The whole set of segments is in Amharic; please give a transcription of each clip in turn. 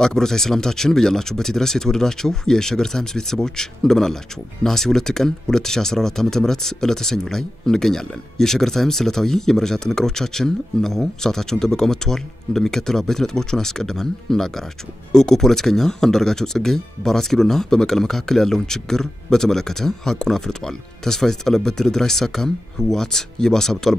አክብሮታዊ ሰላምታችን በያላችሁበት ድረስ የተወደዳችሁ የሸገር ታይምስ ቤተሰቦች እንደምን አላችሁ? ነሐሴ 2 ቀን 2014 ዓ ም ዕለተ ሰኞ ላይ እንገኛለን። የሸገር ታይምስ ዕለታዊ የመረጃ ጥንቅሮቻችን እነሆ ሰዓታቸውን ጠብቀው መጥተዋል። እንደሚከተሉ አበይት ነጥቦቹን አስቀድመን እናገራችሁ። እውቁ ፖለቲከኛ አንዳርጋቸው ጽጌ በአራት ኪሎና በመቀለ መካከል ያለውን ችግር በተመለከተ ሐቁን አፍርጧል። ተስፋ የተጣለበት ድርድር አይሳካም፣ ህወሓት የባሰ አብጧል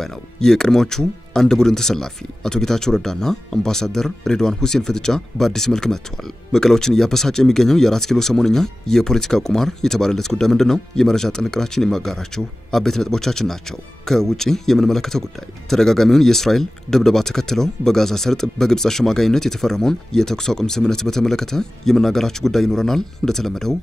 ባይ ነው። የቅድሞቹ አንድ ቡድን ተሰላፊ አቶ ጌታቸው ረዳና አምባሳደር ሬድዋን ሁሴን ፍጥጫ በአዲስ መልክ መጥተዋል። መቀሌዎችን እያበሳጨ የሚገኘው የአራት ኪሎ ሰሞንኛ የፖለቲካ ቁማር የተባለለት ጉዳይ ምንድን ነው? የመረጃ ጥንቅራችን የሚያጋራቸው አበይት ነጥቦቻችን ናቸው። ከውጪ የምንመለከተው ጉዳይ ተደጋጋሚውን የእስራኤል ድብደባ ተከትለው በጋዛ ሰርጥ በግብፅ አሸማጋይነት የተፈረመውን የተኩስ አቁም ስምምነት በተመለከተ የምናገራችሁ ጉዳይ ይኖረናል። እንደተለመደው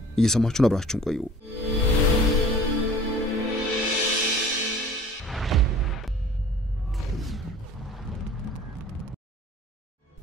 እየሰማችሁን አብራችሁን ቆዩ።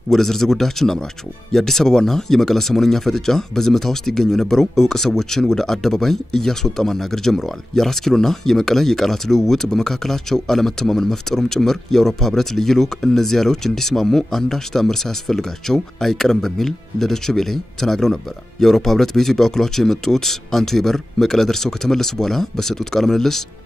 ወደ ዝርዝር ጉዳያችን እናምራችሁ። የአዲስ አበባና የመቀለ ሰሞነኛ ፍጥጫ በዝምታ ውስጥ ይገኙ የነበረው እውቅ ሰዎችን ወደ አደባባይ እያስወጣ ማናገር ጀምረዋል። የአራት ኪሎና የመቀለ የቃላት ልውውጥ በመካከላቸው አለመተማመን መፍጠሩም ጭምር የአውሮፓ ሕብረት ልዩ ልዑክ እነዚህ ያለዎች እንዲስማሙ አንዳች ተአምር ሳያስፈልጋቸው አይቀርም በሚል ለዶይቼ ቬለ ተናግረው ነበረ። የአውሮፓ ሕብረት በኢትዮጵያ ወክሏቸው የመጡት አንቶ ዌበር መቀለ ደርሰው ከተመለሱ በኋላ በሰጡት ቃለ ምልልስ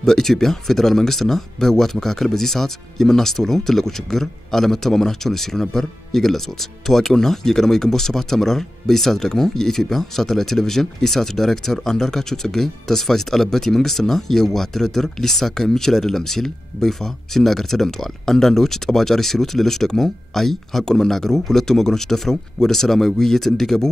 በኢትዮጵያ ፌዴራል መንግስትና በህወሓት መካከል በዚህ ሰዓት የምናስተውለው ትልቁ ችግር አለመተማመናቸው ነው ሲሉ ነበር የገለጹት። ታዋቂውና የቀድሞ የግንቦት ሰባት አመራር በኢሳት ደግሞ የኢትዮጵያ ሳተላይት ቴሌቪዥን ኢሳት ዳይሬክተር አንዳርጋቸው ጽጌ ተስፋ የተጣለበት የመንግስትና የህወሓት ድርድር ሊሳካ የሚችል አይደለም ሲል በይፋ ሲናገር ተደምጠዋል። አንዳንዶች ጠባጫሪ ሲሉት፣ ሌሎች ደግሞ አይ ሀቁን መናገሩ ሁለቱም ወገኖች ደፍረው ወደ ሰላማዊ ውይይት እንዲገቡ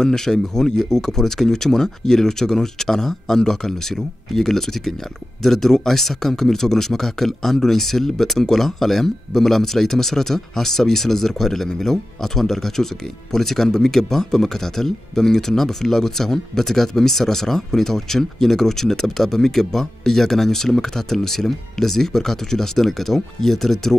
መነሻ የሚሆን የእውቅ ፖለቲከኞችም ሆነ የሌሎች ወገኖች ጫና አንዱ አካል ነው ሲሉ እየገለጹት ይገኛሉ። ድርድሩ አይሳካም ከሚሉት ወገኖች መካከል አንዱ ነኝ ሲል በጥንቆላ አሊያም በመላምት ላይ የተመሰረተ ሀሳብ እየሰነዘርኩ አይደለም የሚለው አቶ አንዳርጋቸው ጽጌ ፖለቲካን በሚገባ በመከታተል በምኞትና በፍላጎት ሳይሆን በትጋት በሚሰራ ስራ ሁኔታዎችን የነገሮችን ነጠብጣብ በሚገባ እያገናኙ ስለመከታተል ነው ሲልም ለዚህ በርካቶቹ ላስደነገጠው የድርድሩ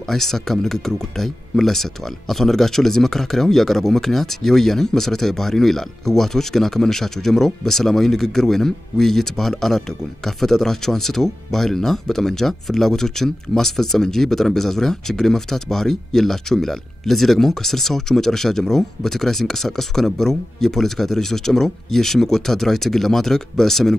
አይሳካም ንግግሩ ጉዳይ ምላሽ ሰጥተዋል። አቶ አንዳርጋቸው ለዚህ መከራከሪያው ያቀረበው ምክንያት የወያኔ መሰረታዊ ባህሪ ነው ይላል። ህወሓቶች ገና ከመነሻቸው ጀምሮ በሰላማዊ ንግግር ወይንም ውይይት ባህል አላደጉም። ካፈጣጠራቸው አንስቶ በኃይልና በጠመንጃ ፍላጎቶችን ማስፈጸም እንጂ በጠረጴዛ ዙሪያ ችግር የመፍታት ባህሪ የላቸውም ይላል። ለዚህ ደግሞ ከስልሳዎቹ መጨረሻ ጀምሮ በትግራይ ሲንቀሳቀሱ ከነበሩ የፖለቲካ ድርጅቶች ጨምሮ የሽምቅ ወታደራዊ ትግል ለማድረግ በሰሜን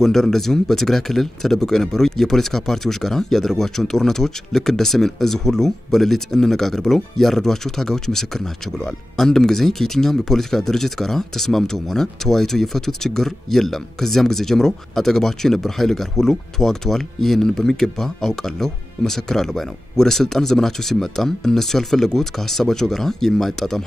ጎንደር እንደዚሁም በትግራይ ክልል ተደብቀው የነበሩ የፖለቲካ ፓርቲዎች ጋር ያደረጓቸውን ጦርነቶች ልክ እንደ ሰሜን እዝ ሁሉ በሌሊት እንነጋገር ብለው ያረዷቸው ታጋዮች ምስክር ናቸው ብለዋል። አንድም ጊዜ ከየትኛውም የፖለቲካ ድርጅት ጋር ተስማምተውም ሆነ ተወያይቶ የፈቱት ችግር የለም። ከዚያም ጊዜ ጀምሮ አጠገባቸው የነበረ ኃይል ጋር ሁሉ ተዋግተዋል። ይህንን በሚገባ አውቃለሁ እመሰክራለሁ ባይ ነው። ወደ ስልጣን ዘመናቸው ሲመጣም እነሱ ያልፈለጉት ከሀሳባቸው ጋር የማይጣጣም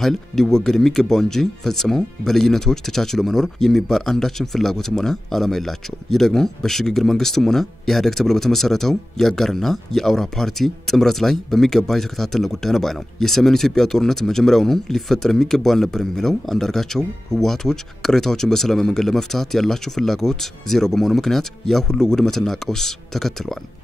ኃይል ሊወገድ የሚገባው እንጂ ፈጽመው በልዩነቶች ተቻችሎ መኖር የሚባል አንዳችን ፍላጎትም ሆነ ዓላማ የላቸውም። ይህ ደግሞ በሽግግር መንግስትም ሆነ ኢህአዴግ ተብሎ በተመሰረተው የአጋርና የአውራ ፓርቲ ጥምረት ላይ በሚገባ የተከታተልን ጉዳይ ነው ባይ ነው። የሰሜን ኢትዮጵያ ጦርነት መጀመሪያውኑ ሊፈጠር የሚገባው አልነበርም የሚለው አንዳርጋቸው ህወሓቶች ቅሬታዎችን በሰላማዊ መንገድ ለመፍታት ያላቸው ፍላጎት ዜሮ በመሆኑ ምክንያት ያ ሁሉ ውድመትና ቀውስ ተከትለዋል።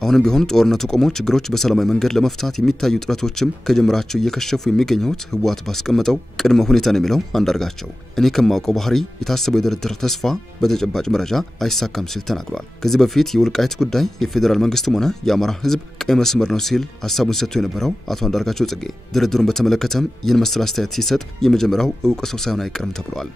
አሁንም ቢሆን ጦርነቱ ቆሞ ችግሮች በሰላማዊ መንገድ ለመፍታት የሚታዩ ጥረቶችም ከጅምራቸው እየከሸፉ የሚገኙት ህወሓት ባስቀመጠው ቅድመ ሁኔታ ነው የሚለው አንዳርጋቸው እኔ ከማውቀው ባህሪ የታሰበው የድርድር ተስፋ በተጨባጭ መረጃ አይሳካም ሲል ተናግሯል። ከዚህ በፊት የወልቃይት ጉዳይ የፌዴራል መንግስትም ሆነ የአማራ ህዝብ ቀይ መስመር ነው ሲል ሀሳቡን ሰጥቶ የነበረው አቶ አንዳርጋቸው ጽጌ ድርድሩን በተመለከተም ይህን መሰል አስተያየት ሲሰጥ የመጀመሪያው እውቅ ሰው ሳይሆን አይቀርም ተብሏል።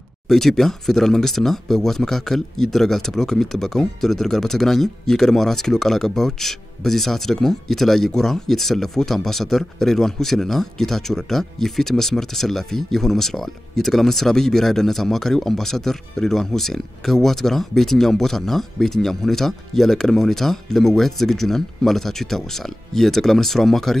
በኢትዮጵያ ፌዴራል መንግስትና በህወሓት መካከል ይደረጋል ተብሎ ከሚጠበቀው ድርድር ጋር በተገናኘ የቀድሞ አራት ኪሎ ቃል አቀባዮች በዚህ ሰዓት ደግሞ የተለያየ ጎራ የተሰለፉት አምባሳደር ሬድዋን ሁሴንና ጌታቸው ረዳ የፊት መስመር ተሰላፊ የሆኑ መስለዋል። የጠቅላይ ሚኒስትር አብይ ብሔራዊ ደህንነት አማካሪው አምባሳደር ሬድዋን ሁሴን ከህወሓት ጋር በየትኛውም ቦታና በየትኛውም ሁኔታ ያለ ቅድመ ሁኔታ ለመወያየት ዝግጁ ነን ማለታቸው ይታወሳል። የጠቅላይ ሚኒስትሩ አማካሪ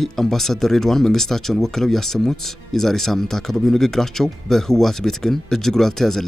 አምባሳደር ሬድዋን መንግስታቸውን ወክለው ያሰሙት የዛሬ ሳምንት አካባቢው ንግግራቸው በህወሓት ቤት ግን እጅግ ያልተያዘለት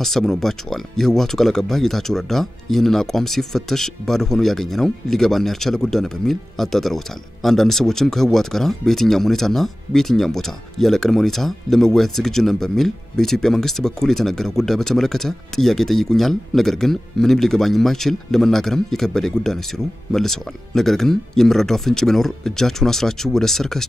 ሀሳብ ሆኖባቸዋል። የህወሓቱ ቃል አቀባይ ጌታቸው ረዳ ይህንን አቋም ሲፈተሽ ባዶ ሆኖ ያገኘ ነው ሊገባን ያልቻለ ጉዳይ ነው በሚል አጣጥረውታል። አንዳንድ ሰዎችም ከህወሓት ጋር በየትኛውም ሁኔታና በየትኛውም ቦታ ያለ ቅድመ ሁኔታ ለመወያየት ዝግጁ ነን በሚል በኢትዮጵያ መንግስት በኩል የተነገረው ጉዳይ በተመለከተ ጥያቄ ጠይቁኛል፣ ነገር ግን ምንም ሊገባኝ የማይችል ለመናገርም የከበደ ጉዳይ ነው ሲሉ መልሰዋል። ነገር ግን የምረዳው ፍንጭ ቢኖር እጃችሁን አስራችሁ ወደ ሰርከስ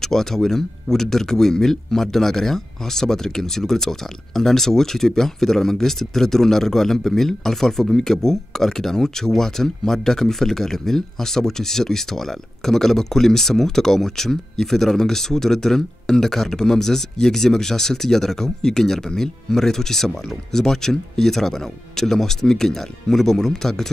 ጨዋታ ወይንም ውድድር ግቡ የሚል ማደናገሪያ ሀሳብ አድርጌ ነው ሲሉ ገልጸውታል። አንዳንድ ሰዎች የኢትዮጵያ ፌዴራል መንግስት ድርድሩ እናደርገዋለን በሚል አልፎ አልፎ በሚገቡ ቃል ኪዳኖች ህወሓትን ማዳከም ይፈልጋል የሚል ሀሳቦችን ሲሰጡ ይስተዋላል። ከመቀለ በኩል የሚሰሙ ተቃውሞችም የፌዴራል መንግስቱ ድርድርን እንደ ካርድ በመምዘዝ የጊዜ መግዣ ስልት እያደረገው ይገኛል በሚል ምሬቶች ይሰማሉ። ህዝባችን እየተራበ ነው፣ ጨለማ ውስጥም ይገኛል፣ ሙሉ በሙሉም ታግቶ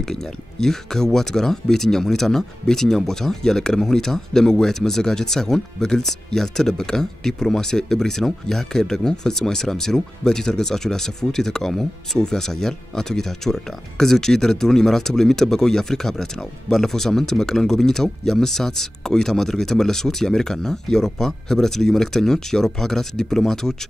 ይገኛል። ይህ ከህወሓት ጋር በየትኛውም ሁኔታና በየትኛውም ቦታ ያለ ቅድመ ሁኔታ ለመወያየት መዘጋጀት ሳይሆን በግልጽ ያልተደበቀ ዲፕሎማሲያዊ እብሪት ነው። ይህ አካሄድ ደግሞ ፈጽሞ አይሰራም ሲሉ በትዊተር ገጻቸው ላይ ያሰፉት የተቃውሞ ጽሁፍ ያሳያል። አቶ ጌታቸው ረዳ ከዚህ ውጭ ድርድሩን ይመራል ተብሎ የሚጠበቀው የአፍሪካ ህብረት ነው። ባለፈው ሳምንት መቀለን ጎብኝተው የአምስት ሰዓት ቆይታ ማድረገው የተመለሱት የአሜሪካና የአውሮፓ ህብረት ልዩ መልእክተኞች የአውሮፓ ሀገራት ዲፕሎማቶች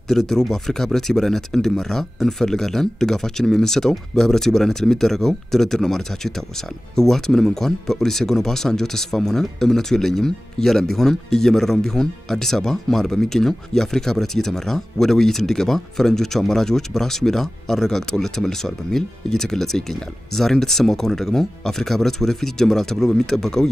ድርድሩ በአፍሪካ ህብረት የበላይነት እንዲመራ እንፈልጋለን፣ ድጋፋችንም የምንሰጠው በህብረቱ የበላይነት ለሚደረገው ድርድር ነው ማለታቸው ይታወሳል። ህወሓት ምንም እንኳን በኦሉሴጉን ኦባሳንጆ ተስፋም ሆነ እምነቱ የለኝም እያለም ቢሆንም እየመረረውም ቢሆን አዲስ አበባ መሀል በሚገኘው የአፍሪካ ህብረት እየተመራ ወደ ውይይት እንዲገባ ፈረንጆቹ አማራጮች በራሱ ሜዳ አረጋግጠውለት ተመልሷል በሚል እየተገለጸ ይገኛል። ዛሬ እንደተሰማው ከሆነ ደግሞ አፍሪካ ህብረት ወደፊት ይጀምራል ተብሎ በሚጠበቀው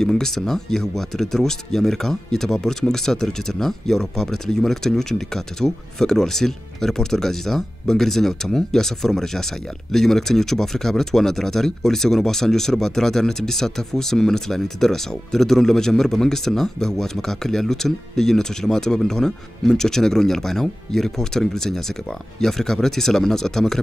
የመንግስትና የህወሓት ድርድር ውስጥ የአሜሪካ የተባበሩት መንግስታት ድርጅትና የአውሮፓ ህብረት ልዩ መልእክተኞች እንዲካተቱ ፈቅዷል ሲል ሪፖርተር ጋዜጣ በእንግሊዝኛው እትሙ ያሰፈረው መረጃ ያሳያል። ልዩ መልእክተኞቹ በአፍሪካ ህብረት ዋና አደራዳሪ ኦሉሴጉን ኦባሳንጆ ስር በአደራዳሪነት እንዲሳተፉ ስምምነት ላይ ነው የተደረሰው። ድርድሩን ለመጀመር በመንግስትና በህወሓት መካከል ያሉትን ልዩነቶች ለማጥበብ እንደሆነ ምንጮች ነግረውኛል ባይ ነው የሪፖርተር እንግሊዝኛ ዘገባ። የአፍሪካ ህብረት የሰላምና ጸጥታ ምክር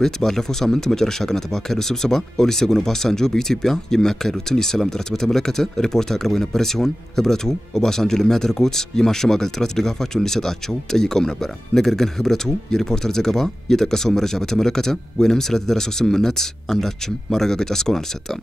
ቤት ባለፈው ሳምንት መጨረሻ ቀናት ባካሄደው ስብሰባ ኦሉሴጉን ኦባሳንጆ በኢትዮጵያ የሚያካሄዱትን የሰላም ጥረት በተመለከተ ሪፖርት አቅርቦ የነበረ ሲሆን ህብረቱ ኦባሳንጆ ለሚያደርጉት የማሸማገል ጥረት ድጋፋቸው እንዲሰጣቸው ጠይቀውም ነበረ። ነገር ግን ህብረቱ የሪፖርተር ዘገባ የጠቀሰው መረጃ በተመለከተ ወይንም ስለተደረሰው ስምምነት አንዳችም ማረጋገጫ እስካሁን አልሰጠም።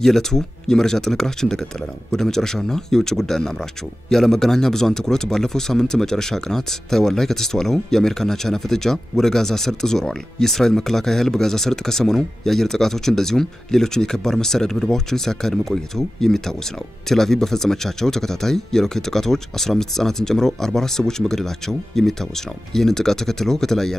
የዕለቱ የመረጃ ጥንቅራችን እንደቀጠለ ነው። ወደ መጨረሻውና የውጭ ጉዳይ እናምራችሁ። የዓለም መገናኛ ብዙሃን ትኩረት ባለፈው ሳምንት መጨረሻ ቀናት ታይዋን ላይ ከተስተዋለው የአሜሪካና ቻይና ፍጥጫ ወደ ጋዛ ሰርጥ ዞረዋል። የእስራኤል መከላከያ ኃይል በጋዛ ሰርጥ ከሰሞኑ የአየር ጥቃቶች እንደዚሁም ሌሎችን የከባድ መሳሪያ ድብደባዎችን ሲያካሄድ መቆየቱ የሚታወስ ነው። ቴልአቪቭ በፈጸመቻቸው ተከታታይ የሮኬት ጥቃቶች 15 ህጻናትን ጨምሮ 44 ሰዎች መገደላቸው የሚታወስ ነው። ይህንን ጥቃት ተከትሎ ከተለያየ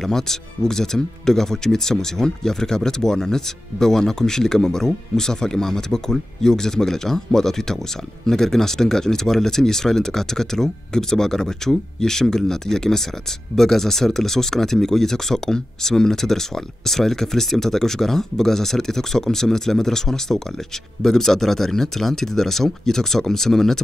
ዓለማት ውግዘትም ድጋፎችም የተሰሙ ሲሆን የአፍሪካ ህብረት በዋናነት በዋና ኮሚሽን ሊቀመንበሩ ሙሳ ፋቂ መሐመድ በኩል የውግዘት መግለጫ ማውጣቱ ይታወሳል። ነገር ግን አስደንጋጭ ነው የተባለለትን የእስራኤልን ጥቃት ተከትሎ ግብጽ ባቀረበችው የሽምግልና ጥያቄ መሰረት በጋዛ ሰርጥ ለሶስት ቀናት የሚቆይ የተኩስ አቁም ስምምነት ተደርሷል። እስራኤል ከፍልስጤም ታጣቂዎች ጋር በጋዛ ሰርጥ የተኩስ አቁም ስምምነት ላይ መድረሷን አስታውቃለች። በግብጽ አደራዳሪነት ትላንት የተደረሰው የተኩስ አቁም ስምምነት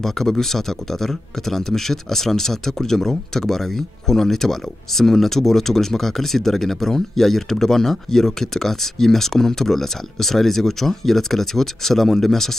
በአካባቢው ሰዓት አቆጣጠር ከትላንት ምሽት 11 ሰዓት ተኩል ጀምሮ ተግባራዊ ሆኗል ነው የተባለው። ስምምነቱ በሁለቱ ወገኖች መካከል ሲደረግ የነበረውን የአየር ድብደባና የሮኬት ጥቃት የሚያስቆም ነውም ተብሎለታል። እስራኤል የዜጎቿ የዕለት ከዕለት ህይወት ሰላሙ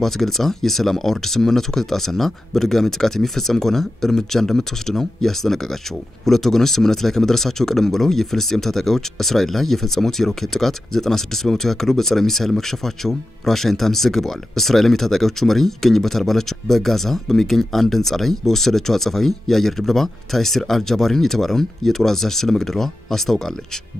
እንደሚያሳስባት ገልጻ የሰላም አውርድ ስምምነቱ ከተጣሰና በድጋሚ ጥቃት የሚፈጸም ከሆነ እርምጃ እንደምትወስድ ነው ያስጠነቀቀችው። ሁለቱ ወገኖች ስምምነት ላይ ከመድረሳቸው ቀደም ብለው የፍልስጤም ታጣቂዎች እስራኤል ላይ የፈጸሙት የሮኬት ጥቃት 96 በመቶ ያክሉ በጸረ ሚሳይል መክሸፋቸውን ራሻይን ታይምስ ዘግበዋል። እስራኤልም የታጣቂዎቹ መሪ ይገኝበታል ባለችው በጋዛ በሚገኝ አንድ ህንፃ ላይ በወሰደችው አጸፋዊ የአየር ድብደባ ታይሲር አልጃባሪን የተባለውን የጦር አዛዥ ስለመግደሏ አስታውቃለች።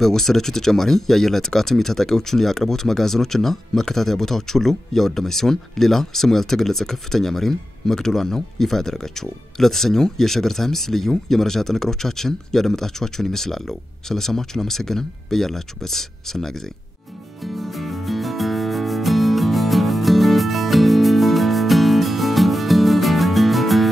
በወሰደችው ተጨማሪ የአየር ላይ ጥቃትም የታጣቂዎቹን የአቅርቦት መጋዘኖችና መከታተያ ቦታዎች ሁሉ ያወደመች ሲሆን ሌላ ስሙ ያልተገለጸ ከፍተኛ መሪም መግደሏን ነው ይፋ ያደረገችው። ለተሰኘው የሸገር ታይምስ ልዩ የመረጃ ጥንቅሮቻችን ያደመጣችኋቸውን ይመስላሉ። ስለሰማችሁን አመሰግንን። በያላችሁበት ሰና ጊዜ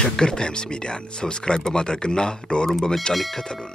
ሸገር ታይምስ ሚዲያን ሰብስክራይብ በማድረግና ደወሉን በመጫን ይከተሉን።